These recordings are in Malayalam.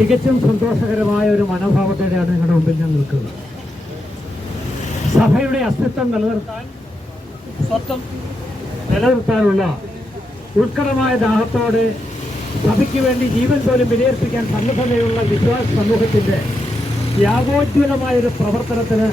തികച്ചും സന്തോഷകരമായ ഒരു മനോഭാവത്തോടെയാണ് നിങ്ങളുടെ മുമ്പിൽ ഞാൻ നിൽക്കുന്നത്. സഭയുടെ അസ്തിത്വം നിലനിർത്താൻ നിലനിർത്താനുള്ള ഉത്കടമായ ദാഹത്തോടെ സഭയ്ക്ക് വേണ്ടി ജീവൻ പോലും വിലയിരുത്തിക്കാൻ സന്നദ്ധതയുള്ള വിശ്വാസ സമൂഹത്തിന്റെ യാഗോജ്വലമായ ഒരു പ്രവർത്തനത്തിന്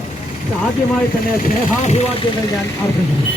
ആദ്യമായി തന്നെ സ്നേഹാഭിവാദ്യങ്ങൾ ഞാൻ അർപ്പിക്കുന്നു.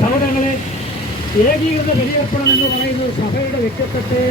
സഹോദരങ്ങളെ ഏകീകൃത ബലിയർപ്പണം എന്ന് പറയുന്നത് സഭയുടെ വ്യക്തിത്വത്തെ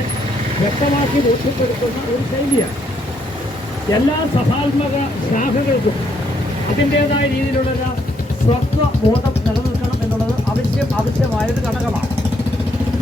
വ്യക്തമാക്കി ബോധ്യപ്പെടുത്തുന്ന ഒരു ശൈലിയാണ്. എല്ലാ സഭാത്മക ശാഖകൾക്കും അതിന്റെതായ രീതിയിലുള്ള സ്വത്വ ബോധം നിലനിൽക്കണം എന്നുള്ളത് ആവശ്യം ആവശ്യമായൊരു ഘടകമാണ്.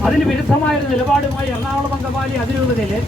അതിന് വിരുദ്ധമായൊരു നിലപാടുമായി എറണാകുളം അങ്കമാലി അതിരൂപതയിലെ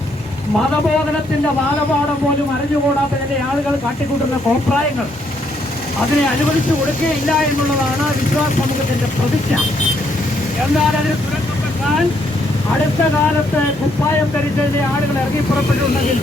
മതബോധനത്തിന്റെ ബാലപാഠം പോലും അറിഞ്ഞുകൂടാത്ത ചില ആളുകൾ കാട്ടിക്കൂട്ടുന്ന കോപ്രായങ്ങൾ അതിനെ അനുവദിച്ചു കൊടുക്കുകയില്ല എന്നുള്ളതാണ് വിശ്വാസ സമൂഹത്തിന്റെ പ്രതിജ്ഞ. എന്നാൽ അതിന് വെക്കാൻ അടുത്ത കാലത്ത് കുപ്പായം ധരിച്ചതിന്റെ ആളുകൾ ഇറങ്ങി പുറപ്പെട്ടിട്ടുണ്ടെങ്കിൽ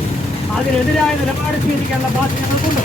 അതിനെതിരായ നിലപാട് സ്വീകരിക്കാനുള്ള ബാധ്യത ഞങ്ങൾക്കുണ്ട്.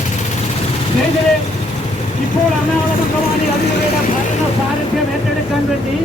സ്നേഹിതരെ ഇപ്പോൾ എറണാകുളം അങ്കമാലി അതിരൂപയുടെ ഭരണ സാരഥ്യം ഏറ്റെടുക്കാൻ വേണ്ടി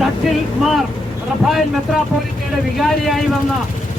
തട്ടിൽ മാർ റഫായൽ മെത്രാപ്പോലിത്തയുടെ വികാരിയായി വന്ന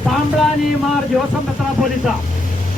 താമ്പ്ലാനി മാർ ജോസഫ് മെത്രാപ്പോലിത്ത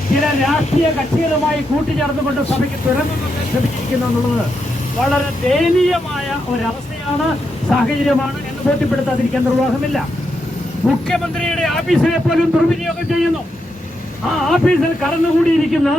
ചില രാഷ്ട്രീയ കക്ഷികളുമായി കൂട്ടിച്ചേർന്നുകൊണ്ട് സഭയ്ക്ക് തുറന്നു ശ്രമിച്ചിരിക്കുന്നു എന്നുള്ളത് വളരെ ദയനീയമായ ഒരവസ്ഥയാണ് സാഹചര്യമാണ് എന്ന് ബോധ്യപ്പെടുത്താതിരിക്കാൻ നിർവാഹമില്ല. മുഖ്യമന്ത്രിയുടെ ഓഫീസിനെ പോലും ദുർവിനിയോഗം ചെയ്യുന്നു. ആ ഓഫീസിൽ കടന്നുകൂടിയിരിക്കുന്ന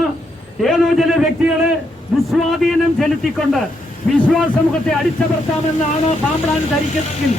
ഏതോ ചില വ്യക്തികളെ ദുസ്വാധീനം ചെലുത്തിക്കൊണ്ട് വിശ്വാസമുഖത്തെ അടിച്ചമർത്താമെന്നാണ് പാമ്പളാൻ ധരിക്കുന്നതെങ്കിൽ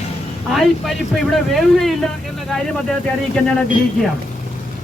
ആ പരിപ്പ് ഇവിടെ വേവുകയില്ല എന്ന കാര്യം അദ്ദേഹത്തെ അറിയിക്കാൻ ഞാൻ ആഗ്രഹിക്കുകയാണ്.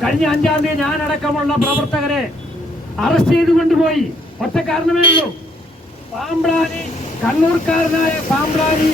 കഴിഞ്ഞ അഞ്ചാം തീയതി ഞാനടക്കമുള്ള പ്രവർത്തകരെ അറസ്റ്റ് ചെയ്ത് കൊണ്ടുപോയി ഒറ്റ കാരണമേ ഉള്ളൂ. പാമ്പ്ളാനി കണ്ണൂർക്കാരനായ പാമ്പ്ളാനി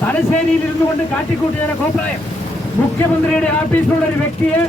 തലശ്ശേരിയിൽ ഇരുന്നു കൊണ്ട് കാട്ടിക്കൂട്ടിയ കോപ്രായം. മുഖ്യമന്ത്രിയുടെ ആഫീസിലുള്ള ഒരു വ്യക്തിയെ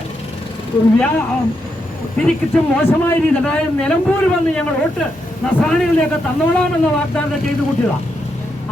തിരിച്ചും മോശമായ രീതി അതായത് നിലമ്പൂർ വന്ന് ഞങ്ങൾ വോട്ട് നസാണികളിലേക്ക് തന്നോളാമെന്ന വാഗ്ദാനം ചെയ്തു കൂട്ടിയതാണ്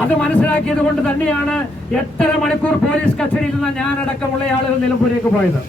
അത് മനസ്സിലാക്കിയത് കൊണ്ട് തന്നെയാണ് എട്ടര മണിക്കൂർ പോലീസ് കസ്റ്റഡിയിൽ നിന്ന് ഞാനടക്കമുള്ള ആളുകൾ നിലമ്പൂരേക്ക് പോയത്.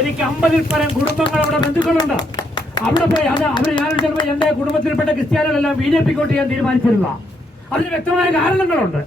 എനിക്ക് അമ്പതിൽ പരം കുടുംബങ്ങൾ അവിടെ ബന്ധുക്കളുണ്ട്. അവിടെ പോയി അത് അവർ ഞാൻ ചിലപ്പോൾ എന്റെ കുടുംബത്തിൽപ്പെട്ട ക്രിസ്ത്യാനികളെല്ലാം ബി ജെ പിക്കോട്ട് ചെയ്യാൻ തീരുമാനിച്ചിരുന്ന. അതിന് വ്യക്തമായ കാരണങ്ങളുണ്ട്.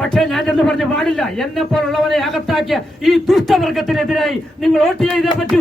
പക്ഷേ ഞാൻ ചെന്ന് പറഞ്ഞു പാടില്ല. എന്നെ പോലുള്ളവരെ അകത്താക്കിയ ഈ ദുഷ്ടവർഗത്തിനെതിരായി നിങ്ങൾ വോട്ട് ചെയ്തേ പറ്റൂ.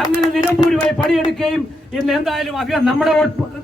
അങ്ങനെ നിലമ്പൂരുമായി പണിയെടുക്കുകയും ഇന്ന് എന്തായാലും അഭിയാൻ നമ്മുടെ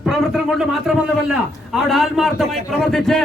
പ്രവർത്തനം കൊണ്ട് മാത്രമൊന്നുമല്ല അവിടെ ആത്മാർത്ഥമായി പ്രവർത്തിച്ച്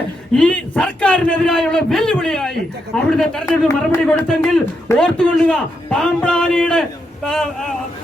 ഈ സർക്കാരിനെതിരായുള്ള വെല്ലുവിളിയായി അവിടുത്തെ തെരഞ്ഞെടുപ്പ് മറുപടി കൊടുത്തെങ്കിൽ ഓർത്തുകൊള്ളുക പാമ്പ്രാനിയുടെ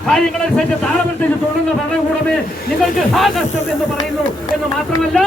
കാര്യങ്ങളനുസരിച്ച് താളമനുസരിച്ച് തുടങ്ങുന്ന ഭരണകൂടമേ നിങ്ങൾക്ക് കഷ്ടം എന്ന് പറയുന്നു എന്ന് മാത്രമല്ല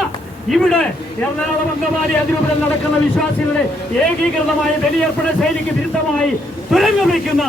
ഇവിടെ എറണാകുളം അംഗമാലി അതിരൂപതയിൽ നടക്കുന്ന വിശ്വാസികളുടെ ഏകീകൃതമായ ബലിയർപ്പണ ശൈലിക്ക് വിരുദ്ധമായി തുരങ്കം വയ്ക്കുന്ന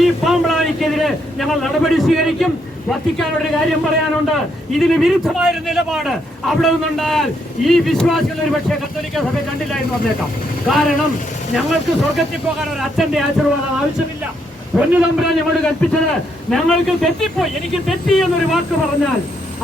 ഈ പാമ്പ്ളാനിക്കെതിരെ ഞങ്ങൾ നടപടി സ്വീകരിക്കും. വത്തിക്കാനൊരു കാര്യം പറയാനുണ്ട്. ഇതിന് വിരുദ്ധമായൊരു നിലപാട് അവിടെ നിന്നുണ്ടായാൽ ഈ വിശ്വാസികൾ ഒരു പക്ഷേ കത്തോലിക്ക സഭ കണ്ടില്ല എന്ന് വന്നേക്കാം കാരണം ഞങ്ങൾക്ക് സ്വർഗത്തിൽ പോകാൻ ഒരു അച്ഛന്റെ ആശീർവാദം ആവശ്യമില്ല. പൊന്നു തമ്പുരാൻ ഞങ്ങളോട് കൽപ്പിച്ചത് ഞങ്ങൾക്ക് തെറ്റിപ്പോയി. എനിക്ക് തെറ്റി എന്നൊരു വാക്ക് പറഞ്ഞാൽ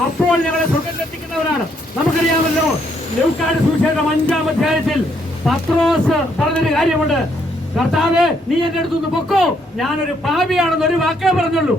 അപ്പോൾ ഞങ്ങളെ സ്വർഗത്തിലെത്തിക്കുന്നവരാണ് നമുക്കറിയാമല്ലോ ലൗക്കാട് സുവിശേഷം അഞ്ചാം അധ്യായത്തിൽ പത്രോസ് പറഞ്ഞൊരു കാര്യമുണ്ട്. കർത്താവ് നീ എന്റെ അടുത്തുനിന്ന് പൊക്കോ. ഞാനൊരു പാപിയാണെന്ന് ഒരു വാക്കേ പറഞ്ഞുള്ളൂ.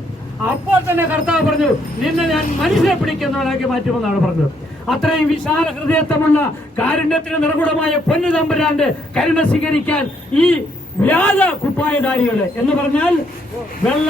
അപ്പോൾ തന്നെ കർത്താവ് പറഞ്ഞു നിന്നെ ഞാൻ മനുഷ്യനെ പിടിക്കുന്നവനാക്കി മാറ്റുമെന്നാണ് പറഞ്ഞത്. അത്രയും വിശാല ഹൃദയത്വമുള്ള കാരുണ്യത്തിന് നിർഗുണമായ പൊന്നു തമ്പുരാന്റെ കരുണ സ്വീകരിക്കാൻ ഈ വ്യാജ കുപ്പായധാരികൾ എന്ന് പറഞ്ഞാൽ വെള്ള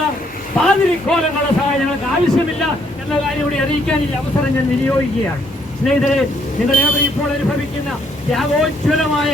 പാതിരിക്കോലങ്ങളുടെ സഹായം ഞങ്ങൾക്ക് ആവശ്യമില്ല എന്ന കാര്യം കൂടി അറിയിക്കാൻ ഈ അവസരം ഞാൻ വിനിയോഗിക്കുകയാണ്. സ്നേഹിതരെ നിങ്ങളേവരും ഇപ്പോൾ അനുഭവിക്കുന്ന ത്യാഗോജ്വലമായ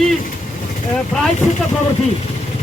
ഈ പ്രായച്ചിത്ത പ്രവൃത്തി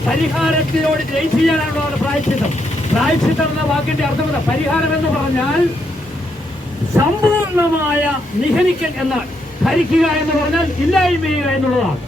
പരിഹാരത്തിനോട് ജയിച്ചിയാണുള്ള പ്രായച്ചിത്തം. പ്രായച്ചിത്തം എന്ന വാക്കിന്റെ അർത്ഥമെന്താ പരിഹാരം എന്ന് പറഞ്ഞാൽ സമ്പൂർണമായ നിഹനിക്കൽ എന്നാണ്. ഹരിക്കുക എന്ന് പറഞ്ഞാൽ ഇല്ലായ്മ ചെയ്യുക എന്നുള്ളതാണ്.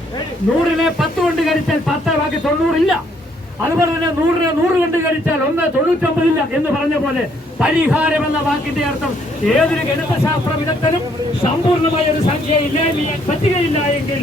നൂറിനെ പത്ത് കൊണ്ട് കരിച്ചാൽ പത്ത് ബാക്കി തൊണ്ണൂറില്ല അതുപോലെ തന്നെ നൂറിനെ നൂറ് കൊണ്ട് കരിച്ചാൽ ഒന്ന് തൊണ്ണൂറ്റൊമ്പതില്ല എന്ന് പറഞ്ഞ പോലെ പരിഹാരം എന്ന വാക്കിന്റെ അർത്ഥം ഏതൊരു ഗണിതശാസ്ത്ര വിദഗ്ധനും സമ്പൂർണമായ ഒരു സംഖ്യ ഇല്ലായ്മ ചെയ്യാൻ പറ്റുകയില്ല എങ്കിൽ